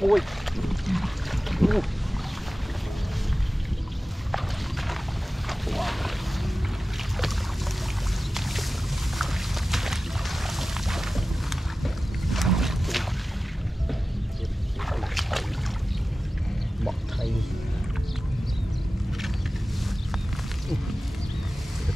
ui. Ui.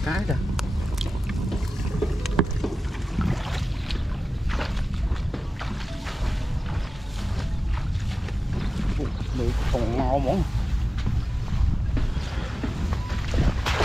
Cái rồi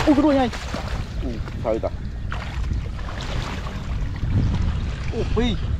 ui cái đuôi này ui thôi ta ui phi thử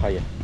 可以。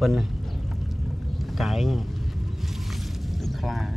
Spin này. Cái này. Kla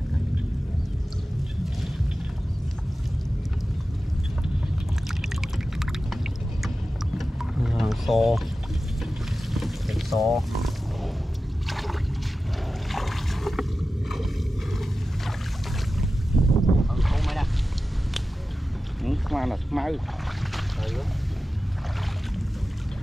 Hàng xô. Cái xô. Mà là máu Ừ.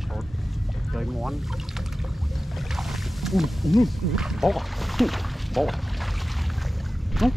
Chốt Chơi món Ui, ui, ui, bó à Bó à Nó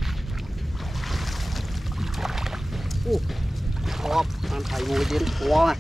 Ô ăn thầy ngồi trên Quá à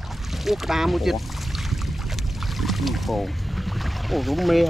Ô, cái một chân khổ Ô, rúm mê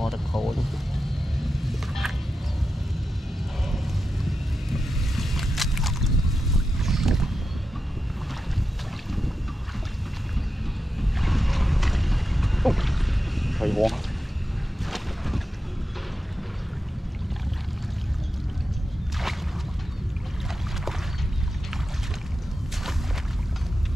Water cold.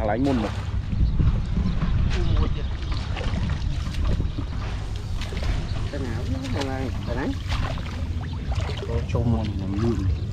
Quả lánh môn một. Cái nào cái này cái này. Có chung môn lương lương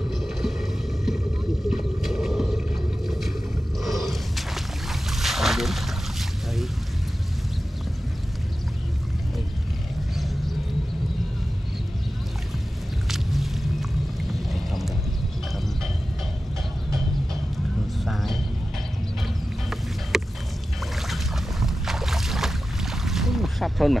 thôn mà.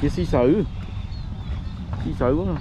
Kia xí sự xí sử quá